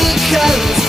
the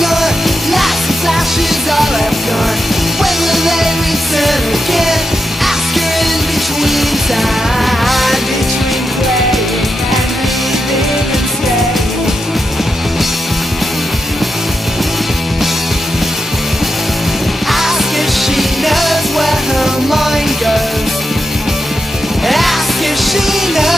gone. Lights and flashes all have gone.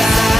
When